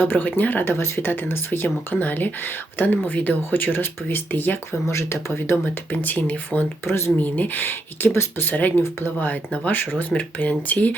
Доброго дня, рада вас вітати на своєму каналі. В даному відео хочу розповісти, як ви можете повідомити пенсійний фонд про зміни, які безпосередньо впливають на ваш розмір пенсії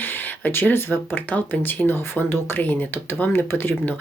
через веб-портал Пенсійного фонду України. Тобто вам не потрібно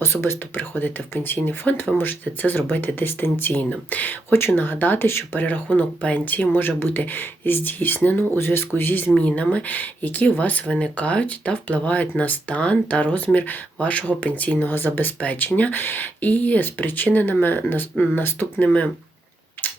особисто приходити в пенсійний фонд, ви можете це зробити дистанційно. Хочу нагадати, що перерахунок пенсії може бути здійснено у зв'язку зі змінами, які у вас виникають та впливають на стан та розмір вашого пенсійного забезпечення і спричиненими наступними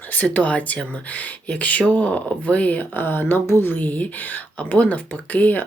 ситуаціями. Якщо ви е, набули або навпаки е,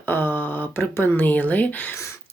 припинили.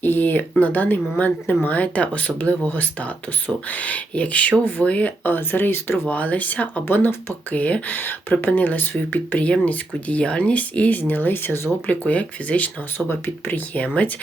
І на даний момент не маєте особливого статусу. Якщо ви е, зареєструвалися або навпаки припинили свою підприємницьку діяльність і знялися з обліку як фізична особа-підприємець,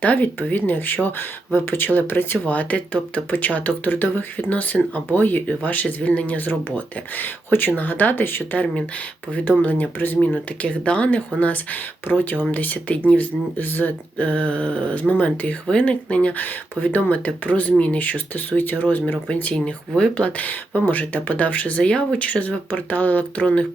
та відповідно, якщо ви почали працювати, тобто початок трудових відносин або ваше звільнення з роботи. Хочу нагадати, що термін повідомлення про зміну таких даних у нас протягом 10 днів з, з, е, з моменту їх виникнення повідомити про зміни, що стосуються розміру пенсійних виплат. Ви можете, подавши заяву через веб-портал електронних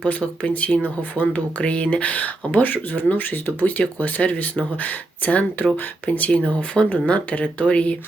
послуг Пенсійного фонду України, або ж звернувшись до будь-якого сервісного центру пенсійного фонду на території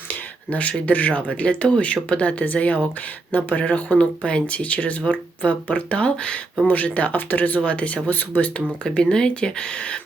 нашої держави. Для того, щоб подати заявок на перерахунок пенсії через веб-портал, ви можете авторизуватися в особистому кабінеті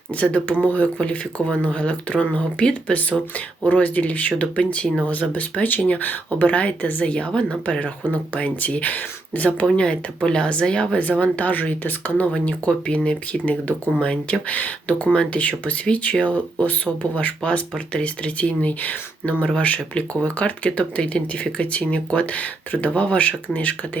за допомогою кваліфікованого електронного підпису. У розділі щодо пенсійного забезпечення обираєте заява на перерахунок пенсії. Заповняєте поля заяви, завантажуєте скановані копії необхідних документів, документи, що посвідчує особу, ваш паспорт, реєстраційний номер вашої облікової картки, тобто ідентифікаційний код, трудова ваша книжка та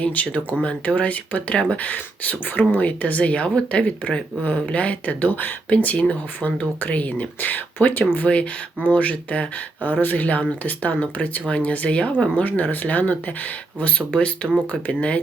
інші документи у разі потреби. Формуєте заяву та відправляєте до Пенсійного фонду України. Потім ви можете е, розглянути стан опрацювання заяви, можна розглянути в особистому кабінеті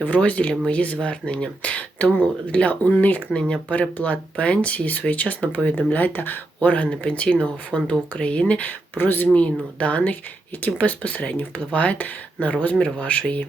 в розділі Мої звернення. Тому для уникнення переплат пенсії своєчасно повідомляйте органи Пенсійного фонду України про зміну даних, які безпосередньо впливають на розмір вашої